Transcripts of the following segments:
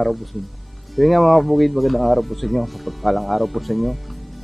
Araw po sa inyo. So nga mga kabukid, magandang araw po sa inyo. Kapagpalang araw po sa inyo.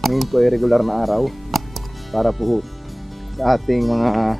Ngayon po ay regular na araw para po sa ating mga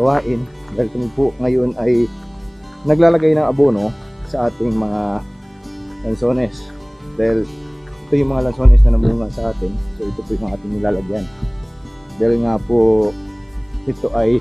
gawain. Dahil kami po ngayon ay naglalagay ng abono sa ating mga lansones. Dahil ito yung mga lansones na namunga sa atin. So ito po yung ating nilalagyan. Dahil nga po ito ay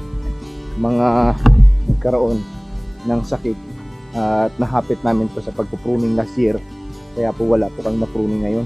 mga nagkaroon ng sakit at nahapit namin to sa pagpupruning last year. Kaya po wala po kami na-pruning ngayon.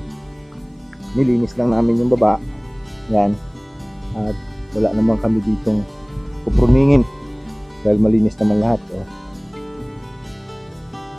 Nilinis lang namin yung baba. Yan. At wala naman kami ditong pupruningin dahil malinis naman lahat oh.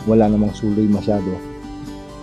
wala namang suloy masyado.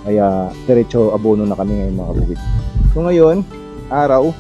Kaya diretso abono na kami ngayon mga kabukid so ngayon araw.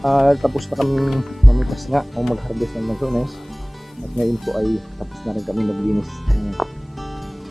Ah, tapos na kami mamitas nga o mag-harvest ng lansones at ngayon po ay tapos na rin kami maglinis ng,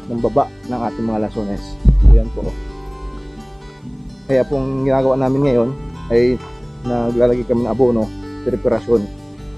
ng baba ng ating mga lasones. So yan po. Kaya pong ginagawa namin ngayon ay naglalagay kami ng abono, preparasyon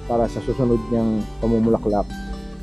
para sa susunod niyang pamumulaklak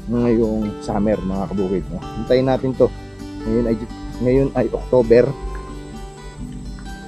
ngayong summer mga kabukid. No? Hintayin natin to. Ngayon ay, ngayon ay October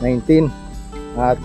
19 at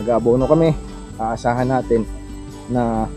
nag-abono kami. Aasahan natin na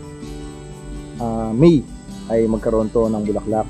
ah, May ay magkaroon to ng bulaklak.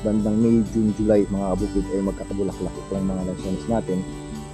Bandang May, June, July mga kabukid ay magkakabulaklak itong mga lansones natin.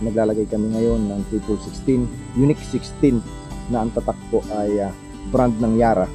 Naglalagay kami ngayon ng triple 16 unique 16 na ang tatak po ay ah, brand ng Yara.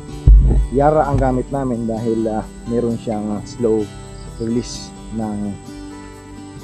Yara ang gamit namin dahil ah, meron siyang ah, slow release ng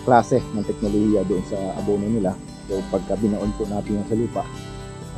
klase ng teknolohiya doon sa abono nila. So pagka binaon po natin yan sa lupa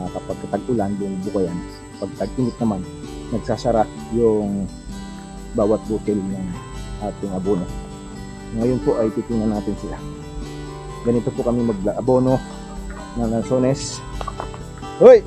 ah, kapag tag-ulan bumubuka yan. Pag tag-init naman nagsasara yung bawat butil ng ating abono. Ngayon po ay titingnan natin sila. Ganito po kami mag-abono ng lansones. Hoy!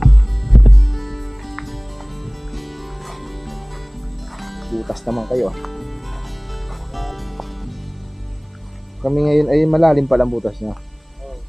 Butas naman kayo. Kami ngayon ay malalim palang butas niya.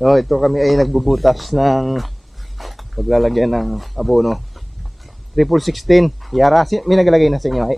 So, ito kami ay nagbubutas ng paglalagyan ng abono. Triple 16. Yara, may naglagay na sa inyo ay?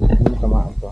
Hindi tamaan to.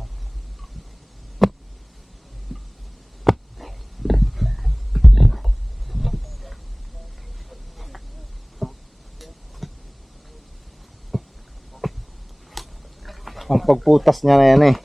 Ang pagputas niya na yan eh.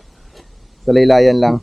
Sa laylayan lang.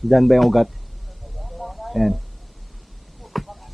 Diyan ba yung ugat? Ayan.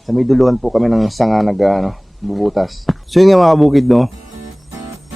Sa may duluhan po kami ng sanga nag ano, bubutas. So yun nga mga bukid no.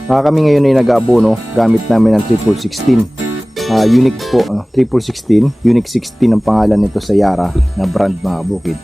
Ah, kami ngayon ay nag-abono gamit namin ng triple 16. Ah, unique po, ano, triple 16, unique 16 ang pangalan nito sa Yara na brand mga bukid.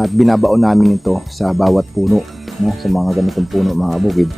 At binabaon namin ito sa bawat puno, no, sa mga ganitong puno mga bukid.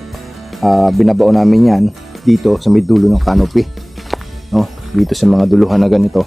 Ah, binabaon namin 'yan dito sa may dulo ng canopy. No, dito sa mga duluhan na ganito.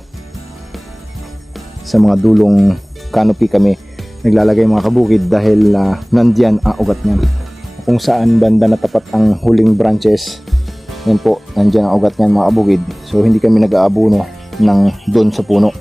Sa mga dulong canopy kami naglalagay mga kabukid dahil ah, nandyan ang ugat niyan. Kung saan banda na tapat ang huling branches yan po, nandyan ang ugat niyan mga kabukid. So hindi kami nag-aabuno ng doon sa puno.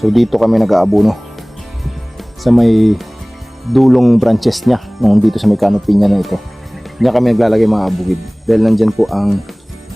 So dito kami nag-aabuno. Sa may dulong branches niya nung dito sa may canopy niya na ito diyan kami naglalagay mga kabukid dahil nandyan po ang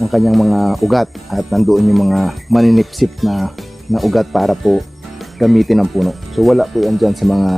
ang kanyang mga ugat at nandoon yung mga maninipsip na na ugat para po gamitin ang puno so wala po yan dyan sa mga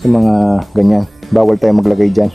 sa mga ganyan bawal tayo maglagay dyan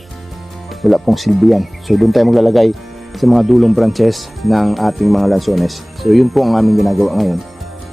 wala pong silbi yan. So doon tayo maglalagay sa mga dulong branches ng ating mga lansones. So yun po ang aming ginagawa ngayon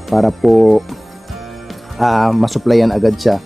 para po ah masuplayan agad siya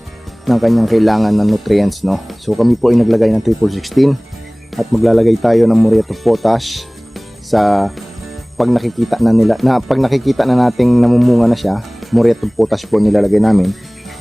ng kanyang kailangan ng nutrients no. So kami po ay naglagay ng triple 16 at maglalagay tayo ng muriato potash sa pag nakikita na nila na pag nakikita na nating namumunga na siya, muriato potash po nilalagay namin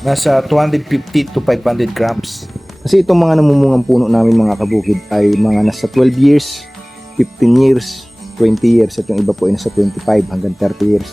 Nasa 250 to 500 grams. Kasi itong mga namumungang puno namin mga kabukid ay mga nasa 12 years, 15 years, 20 years at yung iba po ay nasa 25 hanggang 30 years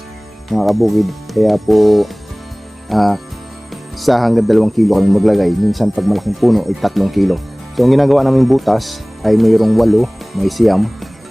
mga kabukid. Kaya po ah sa hanggang 2 kilo kami maglagay. Minsan pag malaking puno ay 3 kilo. So ang ginagawa namin butas ay mayroong 8, may siyam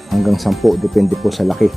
hanggang 10 depende po sa laki.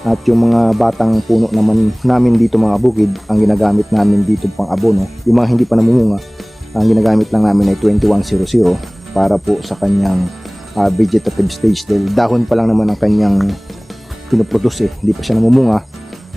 At yung mga batang puno naman namin dito mga bukid, ang ginagamit namin dito pang abono, yung mga hindi pa namumunga, ang ginagamit lang namin ay 2100 para po sa kanyang ah, vegetative stage dahil dahon pa lang naman ang kanyang pinoproduce eh, hindi pa siya namumunga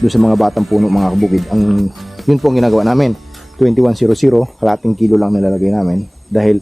doon sa mga batang puno mga kabukid. Ang yun po ang ginagawa namin. 2100, kalating kilo lang nilalagay namin dahil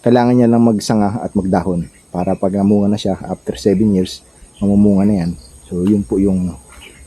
kailangan niya lang magsanga at magdahon para pag namunga na siya after 7 years, mamumunga na yan. So yun po yung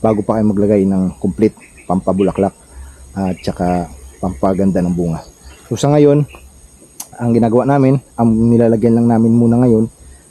bago pa kayo maglagay ng complete pampabulaklak at saka pampaganda ng bunga. So sa ngayon, ang ginagawa namin, ang nilalagyan lang namin muna ngayon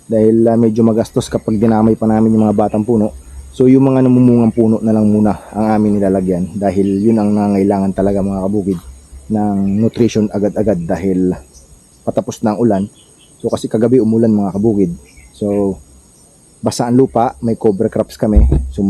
dahil ah, medyo magastos kapag dinamay pa namin yung mga batang puno. So yung mga namumungang puno na lang muna ang amin nilalagyan dahil yun ang nangailangan talaga mga kabukid ng nutrition agad-agad dahil patapos na ang ulan. So kasi kagabi umulan mga kabukid. So basa ang lupa, may cover crops kami. So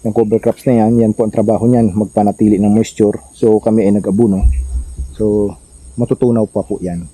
yung cover crops na yan, yan po ang trabaho niyan, magpanatili ng moisture. So kami ay nag-abuno. So matutunaw pa po yan.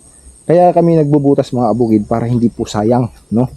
Kaya kami nagbubutas mga abugid para hindi po sayang, no?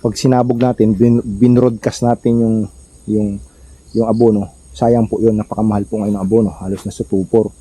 Pag sinabog natin, bin, binroadcast natin yung yung yung abono. Sayang po 'yun, napakamahal po ngayon ng abono, halos nasa 2.4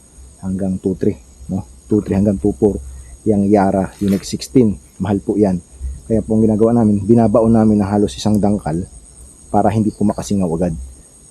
hanggang 2.3, no? 2.3 hanggang 2.4. Yang Yara Unix 16, mahal po 'yan. Kaya po ang ginagawa namin, binabaon namin na halos isang dangkal para hindi po makasingaw agad.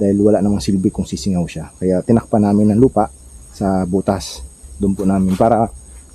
Dahil wala namang silbi kung sisingaw siya. Kaya tinakpan namin ng lupa sa butas. Doon po namin para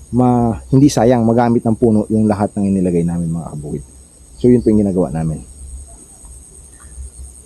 ma, hindi sayang magamit ng puno yung lahat ng inilagay namin mga kabukid. So yun po yung ginagawa namin.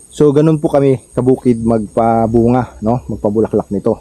So ganun po kami kabukid magpabunga, no? Magpabulaklak nito.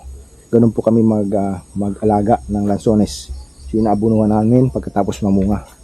Ganun po kami mag ah, mag-alaga ng lansones. So inaabunuhan namin pagkatapos mamunga.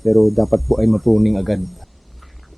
Pero dapat po ay matuning agad.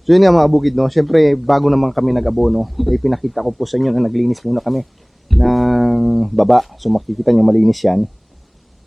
So yun nga mga bukid, no? Siyempre bago naman kami nag-abono, ay pinakita ko po sa inyo na naglinis muna kami ng baba. So makikita nyo malinis yan.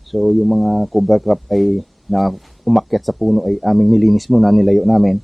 So yung mga cover crop ay na umakyat sa puno ay aming nilinis muna, nilayo namin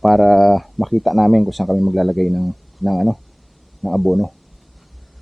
para makita namin kung saan kami maglalagay ng ng ano, ng abono.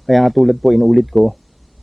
Kaya nga tulad po inuulit ko,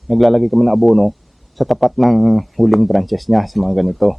naglalagay kami ng abono sa tapat ng huling branches niya sa mga ganito.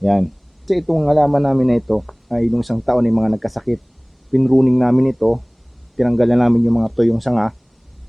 Yan. Kasi itong halaman namin na ito ay nung isang taon ay mga nagkasakit. Pinruning namin ito, tinanggalan namin yung mga tuyong sanga.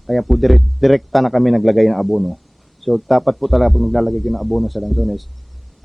Kaya po direct, direkta na kami naglagay ng abono. So dapat po talaga pag naglalagay ng abono sa lansones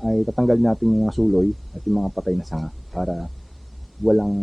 ay tatanggal natin yung mga suloy at yung mga patay na sanga para walang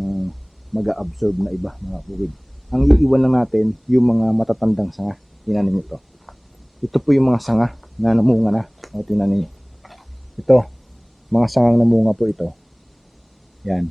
mag-absorb na iba mga bukid. Ang iiwan lang natin yung mga matatandang sanga. Tingnan niyo ito. Ito po yung mga sanga na namunga na. O tingnan niyo. Ito. Mga sangang namunga po ito. Yan.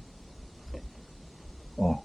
Oh.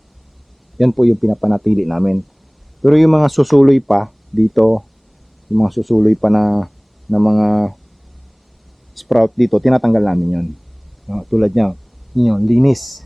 Yan po yung pinapanatili namin. Pero yung mga susuloy pa dito, yung mga susuloy pa na na mga sprout dito, tinatanggal namin yon. No, tulad niya, yun, linis.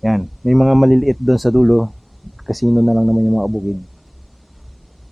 Yan. May mga maliliit doon sa dulo. Kasino na lang naman yung mga bukid.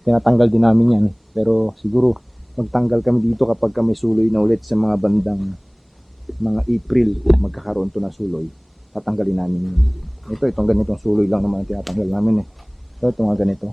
Tinatanggal din namin yan. Pero siguro, magtanggal kami dito kapag kami suloy na ulit sa mga bandang mga April, magkakaroon to na suloy. Tatanggalin namin yun. Ito, itong ganitong suloy lang naman ang tinatanggal namin eh. Ito, itong mga ganito.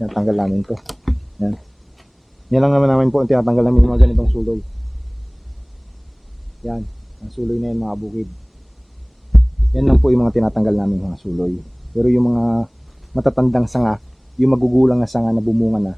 Tinatanggal namin to. Yan. Yan lang naman namin po ang tinatanggal namin yung mga ganitong suloy. Yan. Ang suloy na yan mga bukid. Yan lang po yung mga tinatanggal namin mga suloy. Pero yung mga matatandang sanga, yung magugulang na sanga na bumunga na,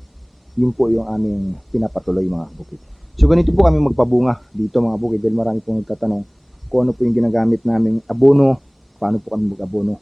yun po yung aming pinapatuloy mga bukid. So ganito po kami magpabunga dito mga bukid dahil marami pong nagtatanong kung ano po yung ginagamit naming abono, paano po kami mag-abono.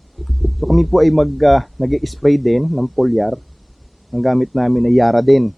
So kami po ay mag uh, nag-spray din ng foliar. Ang gamit namin ay Yara din.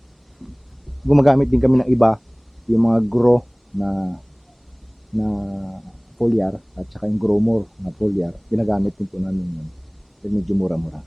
Gumagamit din kami ng iba, yung mga grow na na foliar at saka yung growmore na foliar. Ginagamit din po namin yun. Dahil medyo mura-mura.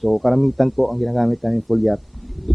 So karamitan po ang ginagamit namin foliar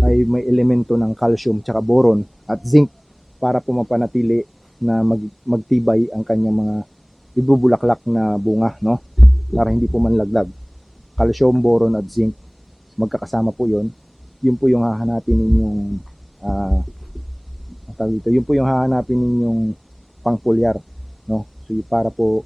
ay may elemento ng calcium tsaka boron at zinc para po mapanatili na mag, magtibay ang kanyang mga ibubulaklak na bunga, no? Para hindi po manlaglag. Calcium, boron at zinc, magkakasama po 'yon. Yun po yung hahanapin ninyong tawag dito, yun po yung hahanapin ninyong pangpulyar, no? So para po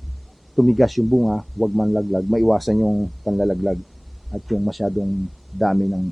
tumigas yung bunga, huwag man laglag, maiwasan yung panlalaglag at yung masyadong dami ng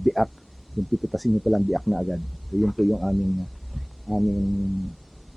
biak, yung pipitasin nyo palang biak na agad. So yun po yung aming aming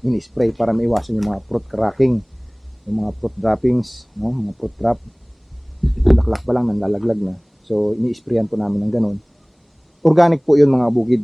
ini-spray para maiwasan yung mga fruit cracking, yung mga fruit droppings, no? mga fruit drop, bulaklak pa lang, nanlalaglag na. So ini-sprayan po namin ng ganun. Organic po yun mga bukid.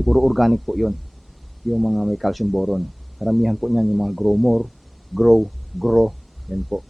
Puro organic po yun. Yung mga may calcium boron. Karamihan po niyan yung mga grow more, grow, grow. Yan po.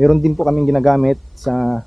Meron din po kaming ginagamit sa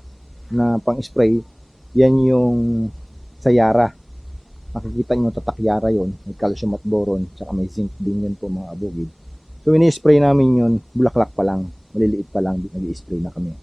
na pang-spray. Yan yung sayara. Makikita nyo tatak yara yon May calcium at boron. Tsaka may zinc din yun po mga abugid. So ini-spray namin yun. Bulaklak pa lang. Maliliit pa lang. Nag-i-spray na kami.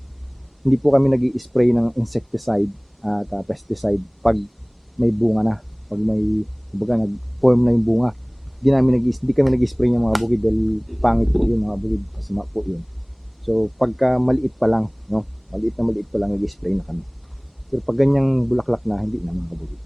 Hindi po kami nag spray ng insecticide at uh, pesticide pag may bunga na. Pag may, kumbaga, nag-form na yung bunga hindi namin nag hindi kami nag-spray ng mga bukid dahil pangit po yun mga bukid masama po yun so pagka maliit pa lang no maliit na maliit pa lang nag-spray na kami pero pag ganyang bulaklak na hindi na mga bukid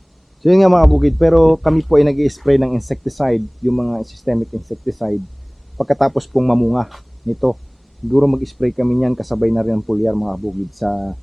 so yun nga mga bukid pero kami po ay nag-spray ng insecticide yung mga systemic insecticide pagkatapos pong mamunga nito. Siguro mag-spray kami niyan kasabay na rin ang pulyar mga bukid sa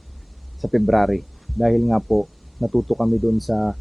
sa February. Dahil nga po natuto kami doon sa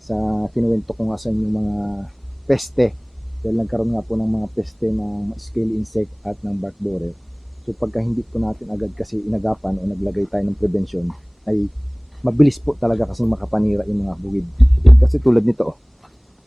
sa kinuwento ko nga sa inyo mga peste. Dahil nagkaroon nga po ng mga peste ng scale insect at ng bark borer. So pagka hindi po natin agad kasi inagapan o naglagay tayo ng prevention ay mabilis po talaga kasi makapanira yung mga bukid. Kasi tulad nito, oh.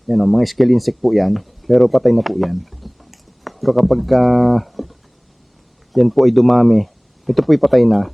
yan o, mga scale insect po yan, pero patay na po yan. Pero kapag ka yan po ay dumami, ito po ay patay na.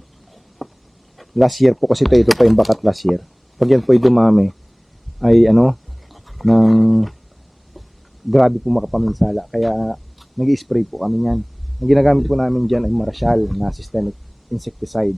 Last year po kasi ito, ito pa yung bakat last year. Pag yan po ay dumami, ay ano, ng grabe po makapaminsala. Kaya nag spray po kami niyan. Ang ginagamit po namin dyan ay Marshall na systemic insecticide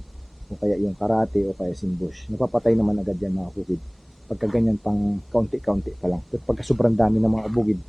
o kaya yung karate o kaya simbush. Napapatay naman agad yan mga bukid. Pagka ganyan pang kaunti-kaunti pa lang. Pero pagka sobrang dami ng mga bukid,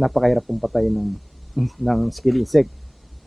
napakahirap pong patay ng, ng skill insect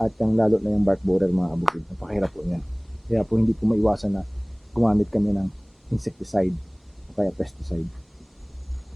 at yung lalo na yung bark borer mga bukid. Napakahirap po yan. Kaya po hindi po maiwasan na gumamit kami ng insecticide o kaya pesticide.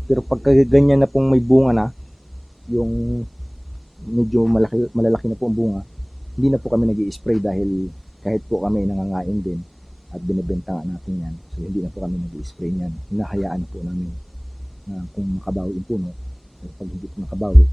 Pero pagka ganyan na pong may bunga na, yung medyo malaki, malalaki na po ang bunga, hindi na po kami nag spray dahil kahit po kami nangangain din at binibenta natin yan. So hindi na po kami nag spray niyan. Hinahayaan po namin na kung makabawi yung puno, pero pag hindi po makabawi,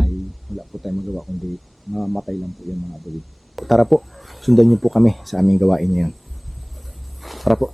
ay wala po tayong magawa kundi mamamatay lang po yung mga bawid. Tara po, sundan niyo po kami sa aming gawain ngayon. Tara po.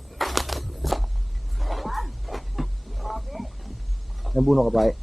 Nabuno ka pa eh.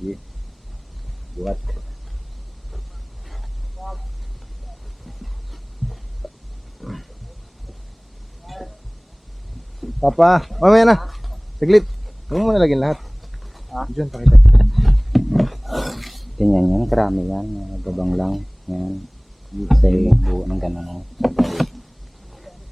Sige. Buhat. Papa, mamaya na. Saglit. Huwag mo nalagyan lahat. Ah? Diyan, pakita. Ganyan yan, karami yan. mga Gabang lang. Yan. Sa buo ng gano'n. no? Sabay.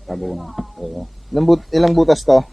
Tabunan. Oo. Ilang, but, ilang butas to?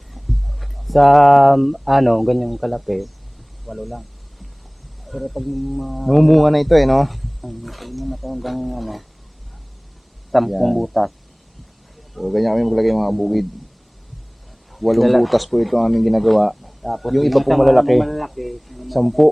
Sa ano, ganyang kalapit, walo lang. Pero pag mga Namumunga na ito eh, no? ang mga matandang ano, sampung Yan. butas. So, ganyan kami maglagay ng mga bukid. Walong Lala- butas po ito ang aming ginagawa. Tapos Yung iba sa pong mga malalaki, malalaki, yung sampu.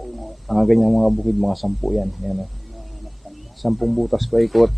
Mga ganyang mga bukid, mga sampu yan. Yan, oh. mga matanda. Sampung butas pa ikot.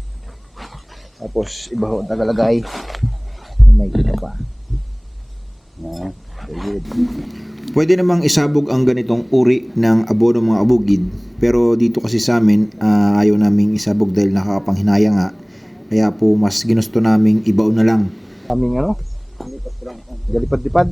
Tapos, iba ho nagalagay. May kita pa. Yan. Very good. Pwede namang isabog ang ganitong uri ng abono mga abugid. Pero dito kasi sa amin, ah, ayaw naming isabog dahil nakakapanghinaya nga. Kaya po mas ginusto naming ibaon na lang. Aming ano? jadi dilipat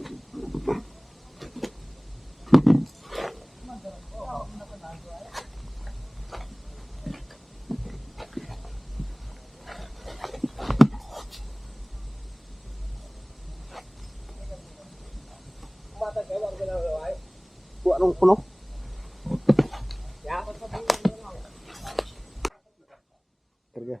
Karga.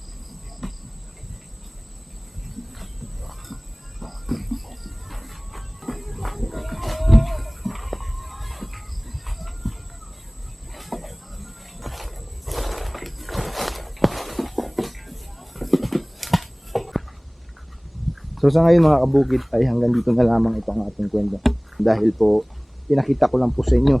So sa ngayon mga kabukid ay hanggang dito na lamang ito ang ating kwento. Dahil po pinakita ko lang po sa inyo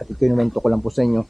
at ikinuwento ko lang po sa inyo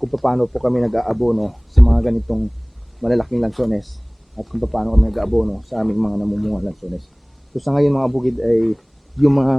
kung paano po kami nag-aabono sa mga ganitong malalaking lansones at kung paano kami nag-aabono sa aming mga namumunga lansones. So sa ngayon mga bukid ay yung mga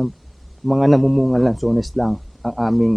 mga namumunga lansones lang ang aming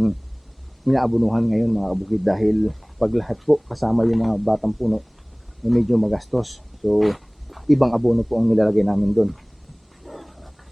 inaabonuhan ngayon mga kabukid dahil pag lahat po kasama yung mga batang puno ay medyo magastos. So ibang abono po ang nilalagay namin doon.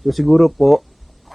So siguro po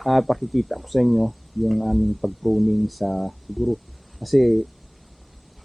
ah, pakikita ko sa inyo yung aming pag-pruning sa siguro kasi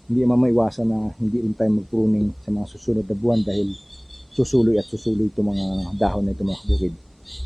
hindi mamaiwasan na hindi rin tayo mag-pruning sa mga susunod na buwan dahil susuloy at susuloy itong mga dahon na ito mga kabukid.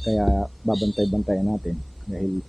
Kaya babantay-bantayan natin dahil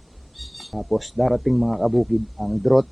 tapos darating mga kabukid ang drought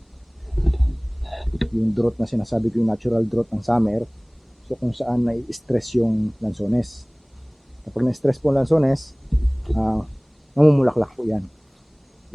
yung drought na sinasabi ko yung natural drought ng summer So kung saan nai-stress yung lansones. Kapag na-stress po ang lansones, ah mamumulaklak po yan.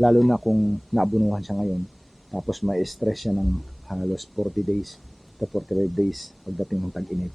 Lalo na kung naabunuhan siya ngayon. Tapos may stress siya ng halos 40 days to 45 days pagdating ng tag-init.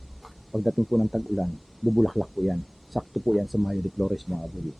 Pagdating po ng tag-ulan, bubulaklak po yan. Sakto po yan sa Mayo de Flores mga kabuli.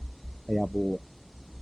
Kaya po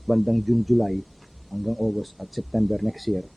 bandang June, July hanggang August at September next year,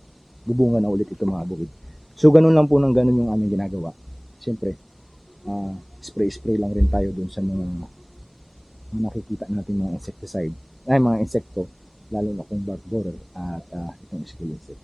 bubunga na ulit ito mga bukid. So ganun lang po ng ganun yung aming ginagawa. Siyempre, ah, spray-spray lang rin tayo dun sa mga, mga nakikita natin mga insecticide ay mga insekto lalo na kung bark borer at ah, itong skill insect.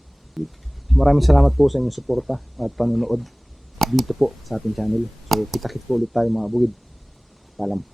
Maraming salamat po sa inyong suporta at panonood dito po sa ating channel. So kita-kit po ulit tayo mga bugid. Paalam.